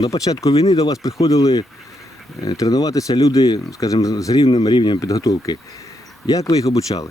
На початку війни до вас приходили е, тренуватися люди, скажімо, з рівним рівнем підготовки. Як ви їх обучали?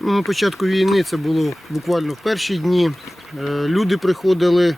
Ну, На початку війни це було буквально в перші дні. Е, Люди приходили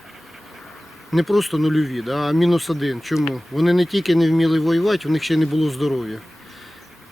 не просто нульові, а мінус один. Чому? Вони не тільки не вміли воювати, у них ще не було здоров'я.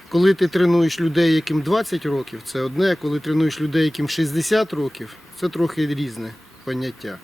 Коли ти тренуєш людей, яким 20 років, це одне, коли тренуєш людей, яким 60 років, це трохи різне поняття.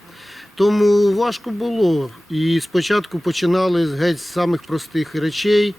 Тому важко було. І спочатку починали геть з самих простих речей.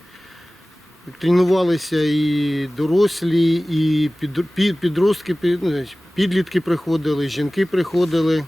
Тренувалися і дорослі, і під- під- підростки, ну, підлітки приходили, жінки приходили.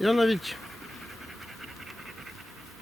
Я навіть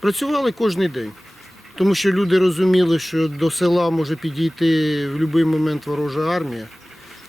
працювали кожен день, тому що люди розуміли, що до села може підійти в будь-який момент ворожа армія,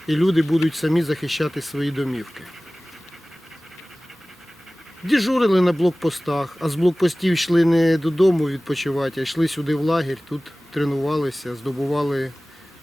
і люди будуть самі захищати свої домівки. Дежурили на блокпостах, а з блокпостів йшли не додому відпочивати, а йшли сюди в лагерь, тут тренувалися, здобували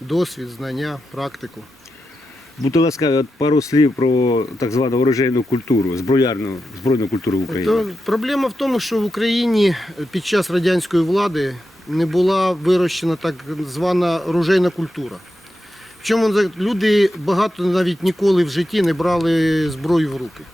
досвід, знання, практику. Будьте ласка, пару слів про так звану оружейну культуру, зброярну збройну культуру в Україні. То проблема в тому, що в Україні під час радянської влади не була вирощена так звана оружейна культура. В чому люди багато навіть ніколи в житті не брали зброю в руки.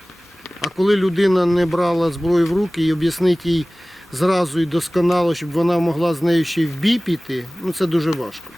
А коли людина не брала зброю в руки і об'яснити їй зразу і досконало, щоб вона могла з нею ще в бій піти, ну це дуже важко.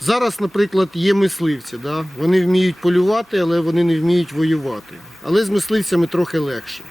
Зараз, наприклад, є мисливці, да? вони вміють полювати, але вони не вміють воювати. Але з мисливцями трохи легше.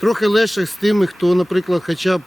Трохи легше з тими, хто, наприклад, хоча б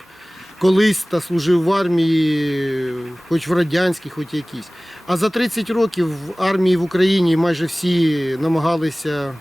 колись та служив в армії, хоч в радянській, хоч якійсь. А за 30 років в армії в Україні майже всі намагалися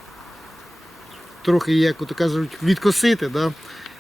трохи, як ото кажуть, відкосити. Да?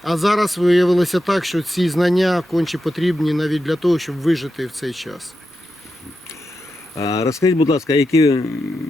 А зараз виявилося так, що ці знання конче потрібні навіть для того, щоб вижити в цей час. А розкажіть, будь ласка, які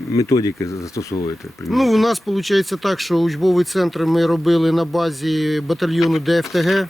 методики застосовуєте? Ну, у нас виходить так, що учбовий центр ми робили на базі батальйону ДФТГ,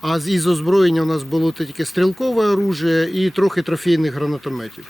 а з із озброєння у нас було тільки стрілкове оружие і трохи трофейних гранатометів.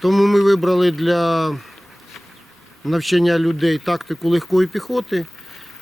Тому ми вибрали для навчання людей тактику легкої піхоти,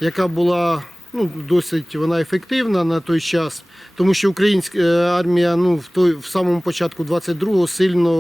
яка була ну, досить вона ефективна на той час, тому що українська е, армія ну, в, той, в самому початку 22-го сильно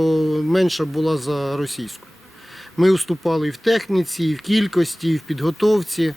менша була за російську. Ми уступали і в техніці, і в кількості, і в підготовці.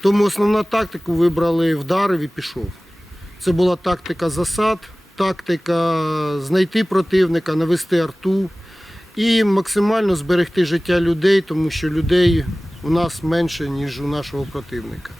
Тому основну тактику вибрали вдарив і пішов. Це була тактика засад, тактика знайти противника, навести арту і максимально зберегти життя людей, тому що людей у нас менше, ніж у нашого противника.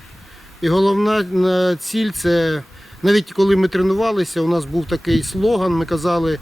І головна ціль це, навіть коли ми тренувалися, у нас був такий слоган, ми казали,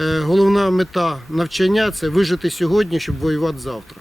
е, головна мета навчання це вижити сьогодні, щоб воювати завтра.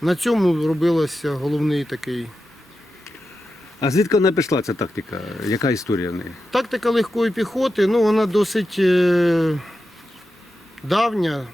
На цьому робилося головний такий. А звідки вона пішла ця тактика? Яка історія в неї? Тактика легкої піхоти, ну вона досить е, давня,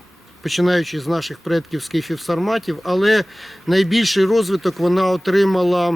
починаючи з наших предків скіфів сарматів, але найбільший розвиток вона отримала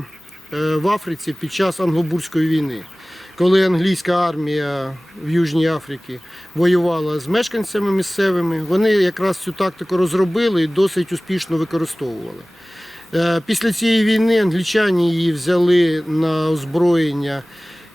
е, в Африці під час англобурської війни. Коли англійська армія в Южній Африці воювала з мешканцями місцевими, вони якраз цю тактику розробили і досить успішно використовували. Е, Після цієї війни англічані її взяли на озброєння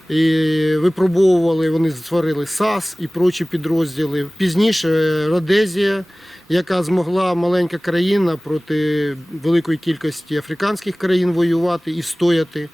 і випробовували, вони створили САС і прочі підрозділи. Пізніше Родезія, яка змогла маленька країна проти великої кількості африканських країн воювати і стояти.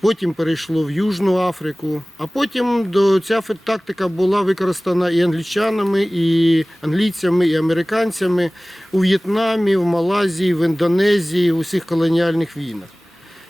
Потім перейшло в Южну Африку, а потім до ця тактика була використана і англічанами, і англійцями, і американцями у В'єтнамі, в Малайзії, в Індонезії, у всіх колоніальних війнах.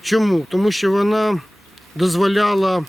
Чому? Тому що вона дозволяла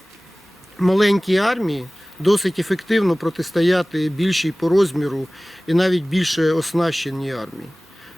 маленькій армії досить ефективно протистояти більшій по розміру і навіть більше оснащеній армії.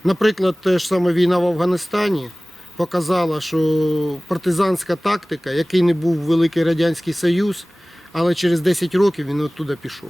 Наприклад, те ж саме війна в Афганістані показала, що партизанська тактика, який не був Великий Радянський Союз, але через 10 років він оттуда пішов.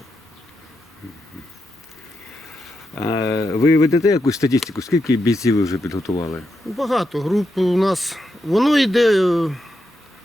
Ви ведете якусь статистику? Скільки бійців ви вже підготували? Багато груп у нас. Воно йде, е,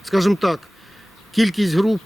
скажімо так, кількість груп.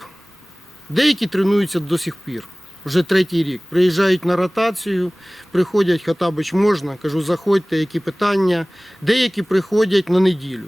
Деякі тренуються до сих пір, вже третій рік. Приїжджають на ротацію, приходять, Хатабич можна, кажу, заходьте, які питання. Деякі приходять на неділю.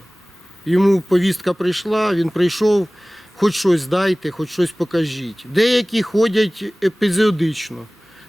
Йому повістка прийшла, він прийшов, хоч щось дайте, хоч щось покажіть. Деякі ходять епізодично.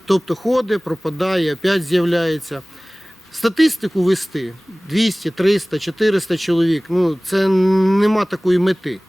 Тобто ходить, пропадає, опять з'являється. Статистику вести 200, 300, 400 чоловік. Ну, це нема такої мети.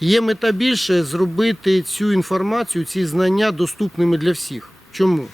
Є мета більше зробити цю інформацію, ці знання доступними для всіх. Чому?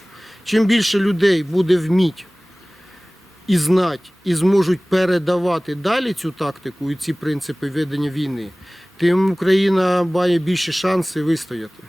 Чим більше людей буде вміть і знати, і зможуть передавати далі цю тактику і ці принципи ведення війни, тим Україна має більше шанси вистояти.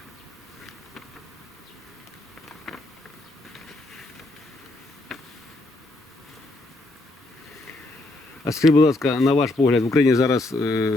А скажіть, будь ласка, на ваш погляд, в Україні зараз е,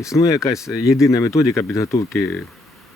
існує якась єдина методика підготовки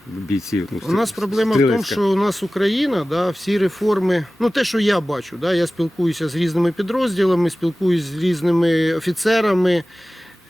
бійців? Ну, У нас проблема в тому, стрілецька? що у нас Україна, да, всі реформи, ну те, що я бачу, да, я спілкуюся з різними підрозділами, спілкуюся з різними офіцерами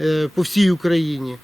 е, по всій Україні.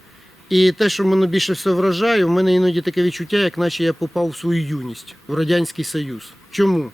І те, що мене більше все вражає, в мене іноді таке відчуття, як наче я попав в свою юність в Радянський Союз. Чому?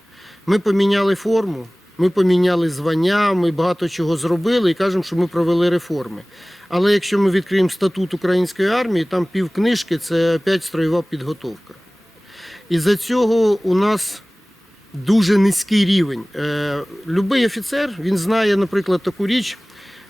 Ми поміняли форму, ми поміняли звання, ми багато чого зробили і кажемо, що ми провели реформи. Але якщо ми відкриємо статут української армії, там пів книжки це опять строєва підготовка. І за цього у нас дуже низький рівень. Е, Любий офіцер він знає, наприклад, таку річ,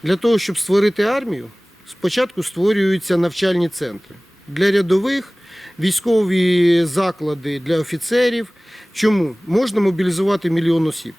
для того, щоб створити армію, спочатку створюються навчальні центри для рядових, військові заклади для офіцерів. Чому? Можна мобілізувати мільйон осіб.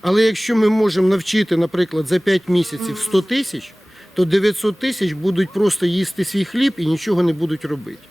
Але якщо ми можемо навчити, наприклад, за 5 місяців 100 тисяч, то 900 тисяч будуть просто їсти свій хліб і нічого не будуть робити.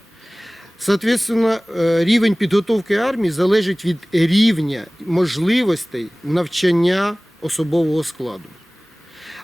Соответственно, е, рівень підготовки армії залежить від рівня можливостей навчання особового складу.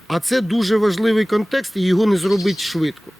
А це дуже важливий контекст, і його не зробить швидко.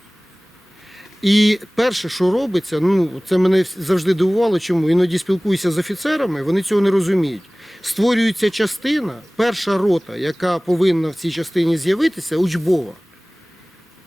І перше, що робиться, ну це мене завжди дивувало, чому іноді спілкуюся з офіцерами, вони цього не розуміють. Створюється частина, перша рота, яка повинна в цій частині з'явитися, учбова.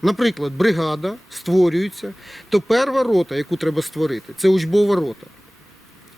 Наприклад, бригада створюється, то перша рота, яку треба створити, це учбова рота.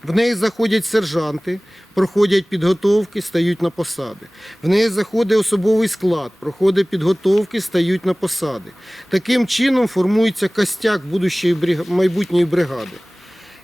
В неї заходять сержанти, проходять підготовки, стають на посади. В неї заходить особовий склад, проходить підготовки, стають на посади. Таким чином формується костяк будущої майбутньої бригади.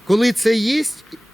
Коли це є,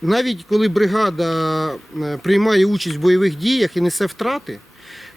навіть коли бригада е, приймає участь в бойових діях і несе втрати,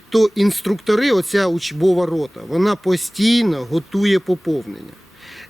то інструктори, оця учбова рота, вона постійно готує поповнення.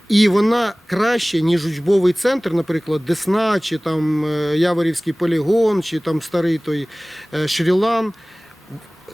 І вона краще, ніж учбовий центр, наприклад, Десна, чи там е, Яворівський полігон, чи там старий той е, Шрілан.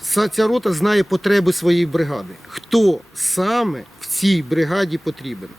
Ця- Ця рота знає потреби своєї бригади. Хто саме в цій бригаді потрібен.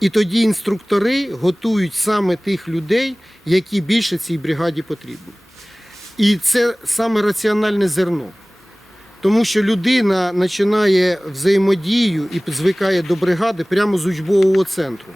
І тоді інструктори готують саме тих людей, які більше цій бригаді потрібні. І це саме раціональне зерно. Тому що людина починає взаємодію і звикає до бригади прямо з учбового центру.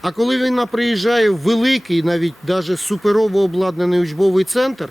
А коли вона приїжджає в великий, навіть навіть суперово обладнаний учбовий центр,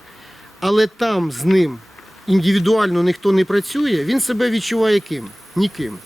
але там з ним індивідуально ніхто не працює, він себе відчуває ким? Ніким.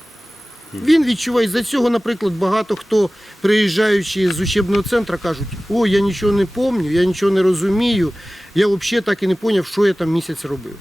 Він відчуває, за цього, наприклад, багато хто, приїжджаючи з учебного центру, кажуть, о, я нічого не пам'ятаю, я нічого не розумію, я взагалі так і не зрозумів, що я там місяць робив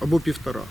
або півтора.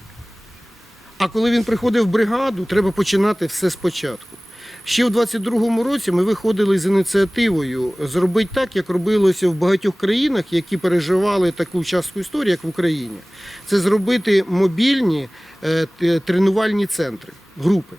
А коли він приходив в бригаду, треба починати все спочатку. Ще в 22-му році ми виходили з ініціативою зробити так, як робилося в багатьох країнах, які переживали таку частку історії, як в Україні. Це зробити мобільні е, тренувальні центри, групи,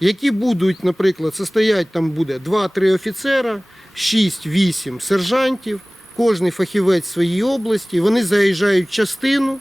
які будуть, наприклад, состоять там буде 2-3 офіцера, 6-8 сержантів, кожний фахівець своїй області. Вони заїжджають частину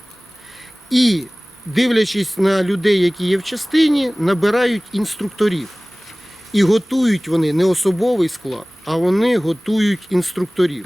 і, дивлячись на людей, які є в частині, набирають інструкторів. І готують вони не особовий склад, а вони готують інструкторів.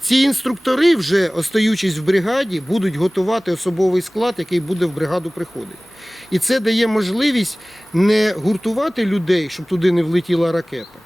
Ці інструктори, вже остаючись в бригаді, будуть готувати особовий склад, який буде в бригаду приходити. І це дає можливість не гуртувати людей, щоб туди не влетіла ракета.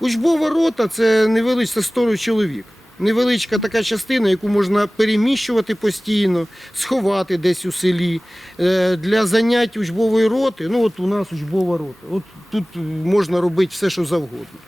Учбова рота це невеличка 100 чоловік. Невеличка така частина, яку можна переміщувати постійно, сховати десь у селі. Е, Для занять учбової роти, ну от у нас учбова рота. От тут можна робити все, що завгодно.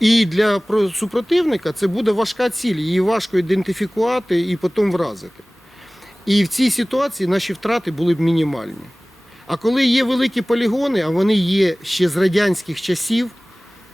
І для супротивника це буде важка ціль, її важко ідентифікувати і потім вразити. І в цій ситуації наші втрати були б мінімальні. А коли є великі полігони, а вони є ще з радянських часів,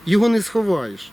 його не сховаєш.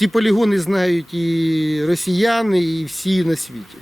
Ці полігони знають і росіяни, і всі на світі.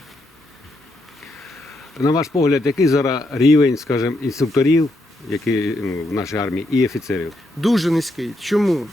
На ваш погляд, який зараз рівень, скажімо, інструкторів, які ну, в нашій армії, і офіцерів? Дуже низький. Чому?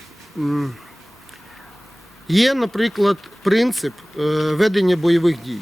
Є, наприклад, принцип е, ведення бойових дій.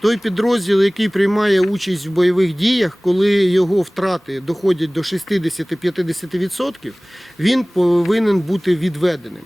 Той підрозділ, який приймає участь в бойових діях, коли його втрати доходять до 60-50%, він повинен бути відведеним.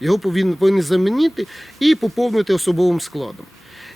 Його повинен замінити і поповнити особовим складом.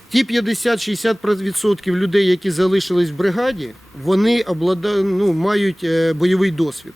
Ті 50-60% людей, які залишились в бригаді, вони ну, мають е, бойовий досвід.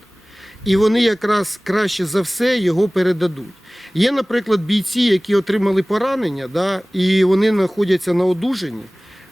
І вони якраз краще за все його передадуть. Є, наприклад, бійці, які отримали поранення, да, і вони знаходяться на одужанні.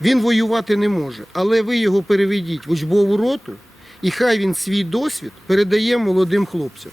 Він воювати не може, але ви його переведіть в учбову роту, і хай він свій досвід передає молодим хлопцям.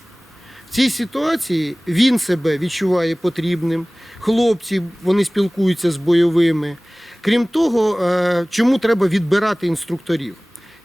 Цій ситуації він себе відчуває потрібним, хлопці вони спілкуються з бойовими. Крім того, е, чому треба відбирати інструкторів?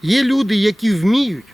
Є люди, які вміють,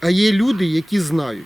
а є люди, які знають.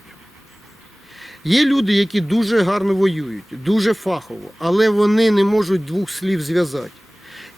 Є люди, які дуже гарно воюють, дуже фахово, але вони не можуть двох слів зв'язати.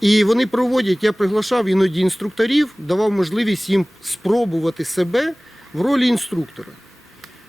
І вони проводять, я приглашав іноді інструкторів, давав можливість їм спробувати себе в ролі інструктора.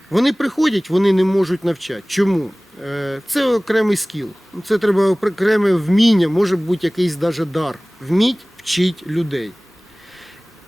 Вони приходять, вони не можуть навчати. Чому? Е, Це окремий скіл. Це треба окреме вміння, може бути якийсь даже дар. Вміть вчить людей.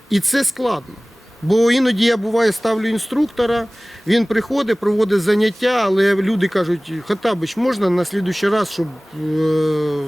І це складно. Бо іноді я буває ставлю інструктора, він приходить, проводить заняття, але люди кажуть, Хатабич, можна на слідуючий раз, щоб е,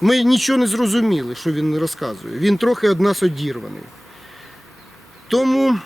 ми нічого не зрозуміли, що він розказує. Він трохи від нас одірваний. Тому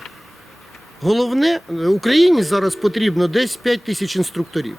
головне, е, Україні зараз потрібно десь 5 тисяч інструкторів.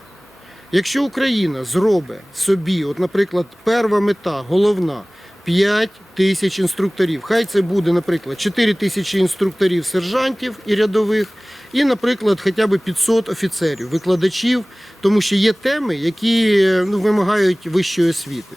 Якщо Україна зробить собі, от, наприклад, перша мета, головна 5 тисяч інструкторів. Хай це буде, наприклад, 4 тисячі інструкторів, сержантів і рядових, і, наприклад, хоча б 500 офіцерів, викладачів, тому що є теми, які ну, вимагають вищої освіти.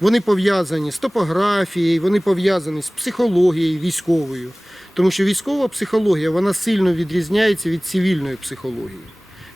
Вони пов'язані з топографією, вони пов'язані з психологією військовою. Тому що військова психологія вона сильно відрізняється від цивільної психології.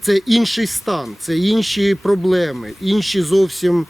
Це інший стан, це інші проблеми, інші зовсім.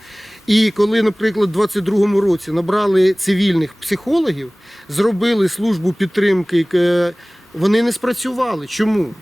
І коли, наприклад, у 22-му році набрали цивільних психологів, зробили службу підтримки, е, вони не спрацювали. Чому?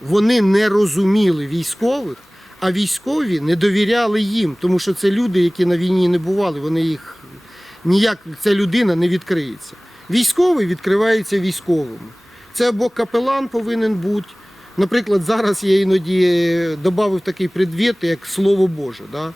Вони не розуміли військових, а військові не довіряли їм, тому що це люди, які на війні не бували, вони їх ніяк ця людина не відкриється. Військовий відкривається військовим. Це або капелан повинен бути. Наприклад, зараз я іноді додав такий предмет, як Слово Боже. Да?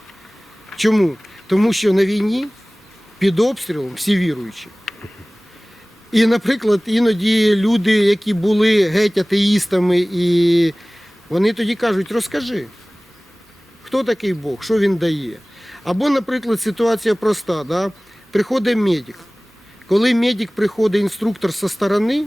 Чому? Тому що на війні під обстрілом всі віруючі. І, наприклад, іноді люди, які були геть атеїстами, і вони тоді кажуть, розкажи, хто такий Бог, що він дає. Або, наприклад, ситуація проста. Да? Приходить медик. Коли медик приходить інструктор зі сторони,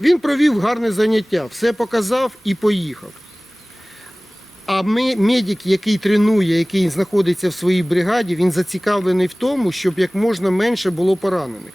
він провів гарне заняття, все показав і поїхав. А медик, який тренує, який знаходиться в своїй бригаді, він зацікавлений в тому, щоб як можна менше було поранених.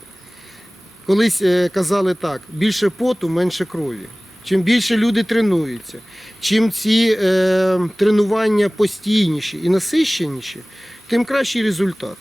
Колись е, казали так: більше поту, менше крові. Чим більше люди тренуються, чим ці е, тренування постійніші і насищеніші, тим кращий результат.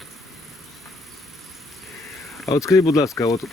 А от скажіть, будь ласка, от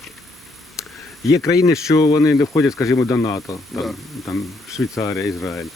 є країни, що вони не входять, скажімо, до НАТО, там, Да. там Швейцарія, Ізраїль,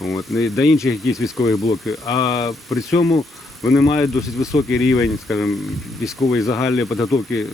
от, до інших якихось військових блоків, а при цьому вони мають досить високий рівень, скажімо, військової загальної підготовки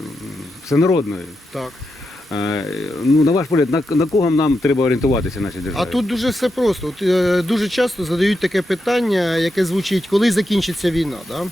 всенародної. Так. Е, Ну, на ваш погляд, на, на кого нам треба орієнтуватися в нашій державі? А тут дуже все просто. От, е, дуже часто задають таке питання, яке звучить, коли закінчиться війна. Да?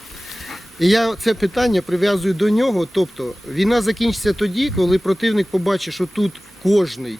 І я це питання прив'язую до нього. Тобто війна закінчиться тоді, коли противник побачить, що тут кожний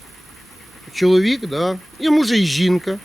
чоловік, да, і може і жінка,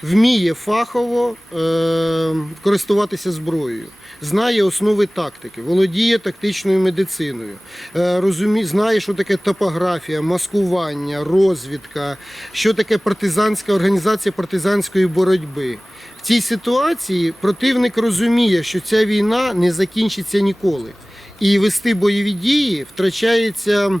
вміє фахово е, користуватися зброєю, знає основи тактики, володіє тактичною медициною, е, розумі, знає, що таке топографія, маскування, розвідка, що таке партизанська організація партизанської боротьби. В цій ситуації противник розуміє, що ця війна не закінчиться ніколи. І вести бойові дії втрачається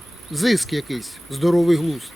зиск якийсь, здоровий глузд.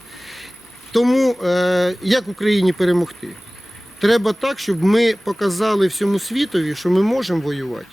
Тому е, як Україні перемогти? Треба так, щоб ми показали всьому світові, що ми можемо воювати.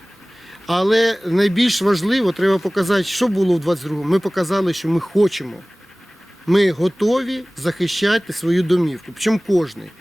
Але найбільш важливо, треба показати, що було в 22-му. Ми показали, що ми хочемо. Ми готові захищати свою домівку. Причому кожний.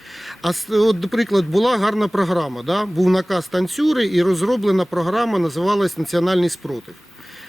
А от, наприклад, була гарна програма. Да? Був наказ танцюри і розроблена програма, називалась Національний спротив.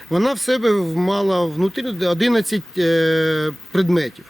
Вона в себе мала внутрі 11 е, предметів.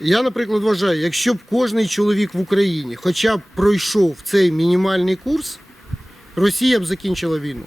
Я, наприклад, вважаю, якщо б кожний чоловік в Україні хоча б пройшов цей мінімальний курс, Росія б закінчила війну.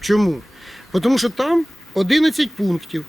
Чому? Тому що там 11 пунктів,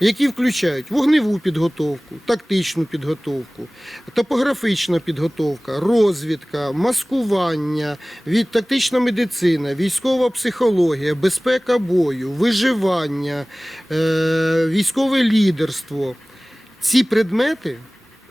які включають вогневу підготовку, тактичну підготовку, топографічна підготовка, розвідка, маскування, від тактична медицина, військова психологія, безпека бою, виживання, е, військове лідерство. Ці предмети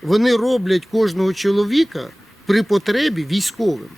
вони роблять кожного чоловіка при потребі військовим.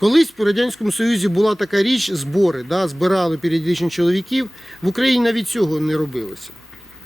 Колись по Радянському Союзі була така річ збори, да, збирали періодично чоловіків. В Україні навіть цього не робилося.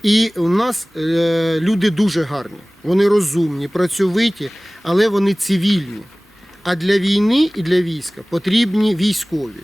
І у нас е, люди дуже гарні, вони розумні, працьовиті, але вони цивільні. А для війни і для війська потрібні військові.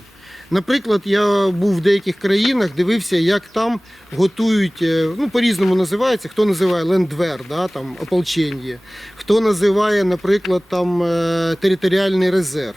Наприклад, я був в деяких країнах, дивився, як там готують, е, ну по-різному називається, хто називає лендвер, да, там ополчення, хто називає, наприклад, там е, територіальний резерв.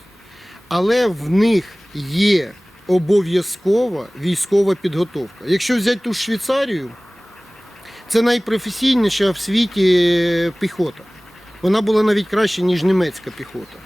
Але в них є обов'язкова військова підготовка. Якщо взяти ту ж Швейцарію, це найпрофесійніша в світі піхота. Вона була навіть краще, ніж німецька піхота.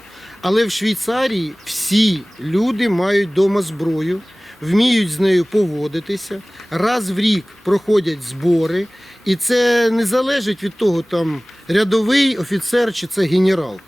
Але в Швейцарії всі люди мають вдома зброю, вміють з нею поводитися, раз в рік проходять збори, і це не залежить від того, там рядовий офіцер чи це генерал.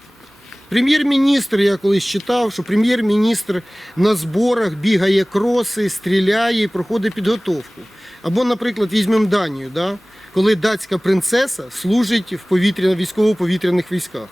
Прем'єр-міністр, я колись читав, що прем'єр-міністр на зборах бігає кроси, стріляє і проходить підготовку. Або, наприклад, візьмемо Данію, да? коли датська принцеса служить в військово-повітряних військах,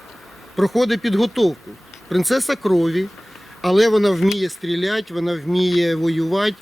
проходить підготовку. Принцеса крові, але вона вміє стріляти, вона вміє воювати.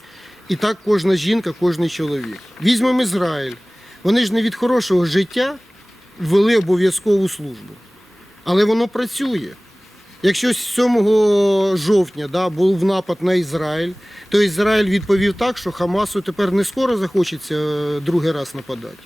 І так кожна жінка, кожен чоловік. Візьмемо Ізраїль. Вони ж не від хорошого життя ввели обов'язкову службу. Але воно працює. Якщо 7 жовтня да, був напад на Ізраїль, то Ізраїль відповів так, що Хамасу тепер не скоро захочеться е, другий раз нападати.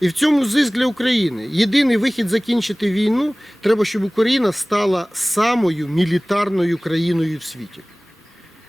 І в цьому зиск для України. Єдиний вихід закінчити війну треба, щоб Україна стала самою мілітарною країною в світі.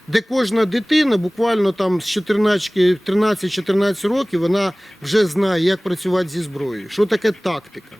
Де кожна дитина буквально там з 14 13-14 років вона вже знає, як працювати зі зброєю, що таке тактика,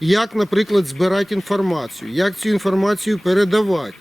як, наприклад, збирати інформацію, як цю інформацію передавати.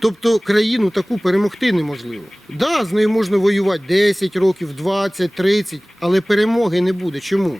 Тобто країну таку перемогти неможливо. Да, з нею можна воювати 10 років, 20, 30, але перемоги не буде. Чому?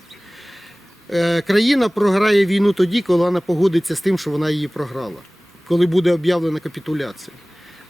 Е, Країна програє війну тоді, коли вона погодиться з тим, що вона її програла, коли буде об'явлена капітуляція.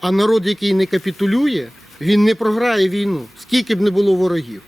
А народ, який не капітулює, він не програє війну, скільки б не було ворогів.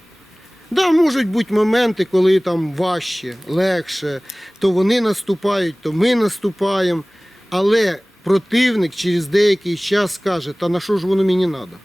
Да, можуть бути моменти, коли там важче, легше, то вони наступають, то ми наступаємо. Але противник через деякий час скаже, та на що ж воно мені треба?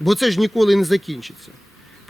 Бо це ж ніколи не закінчиться.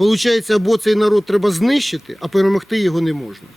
Получається, або цей народ треба знищити, а перемогти його не можна.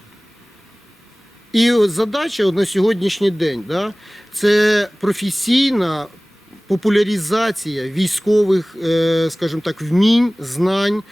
І задача на сьогоднішній день да, це професійна популяризація військових, е, скажімо так, вмінь, знань,